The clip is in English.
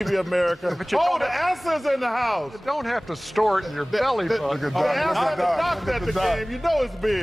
TV America. But you Oh, don't the answer's in the house. You Don't have to store it in your belly button. the, oh, Look at the that. answer Look at at the that. at at the game, you know it's big.